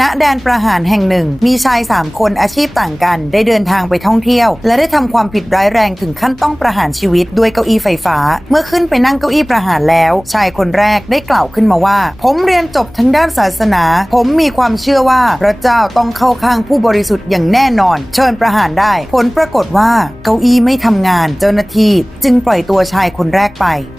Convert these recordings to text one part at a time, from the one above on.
ณแดนประหารแห่งหนึ่ง มีชาย 3 คนอาชีพต่างกัน ได้เดินทางไปท่องเที่ยว และได้ทำความผิดร้ายแรงถึงขั้นต้องประหารชีวิตด้วยเก้าอี้ไฟฟ้า เมื่อขึ้นไปนั่งเก้าอี้ประหารแล้ว ชายคนแรกได้กล่าวขึ้นมาว่า ผมเรียนจบทางด้านศาสนา ผมมีความเชื่อว่าพระเจ้าต้องเข้าข้างผู้บริสุทธิ์อย่างแน่นอน เชิญประหารได้ ผลปรากฏว่าเก้าอี้ไม่ทำงาน เจ้าหน้าที่จึงปล่อยตัวชายคนแรกไป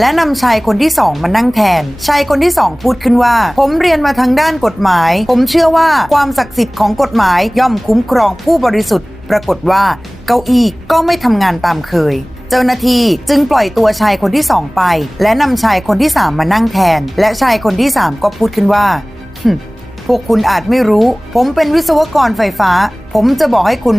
และนำชายคนที่สองมานั่งแทน ชายคนที่สองพูดขึ้นว่า ผมเรียนมาทางด้านกฎหมาย ผมเชื่อว่าความศักดิ์สิทธิ์ของกฎหมายย่อมคุ้มครองผู้บริสุทธิ์ ปรากฏว่าเก้าอี้ก็ไม่ทำงานตามเคย เจ้าหน้าที่จึงปล่อยตัวชายคนที่สองไป และนำชายคนที่สามมานั่งแทน และชายคนที่สามก็พูดขึ้นว่า"พวกคุณอาจไม่รู้ ผมเป็นวิศวกรไฟฟ้า ผมจะบอกให้คุณ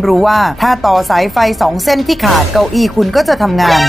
รู้ว่า ถ้าต่อสายไฟสองเส้นที่ขาดเก้าอี้คุณก็จะทำงาน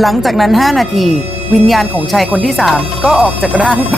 หลังจากนั้น 5 นาที วิญญาณของชายคนที่ 3 ก็ออกจากร่างไป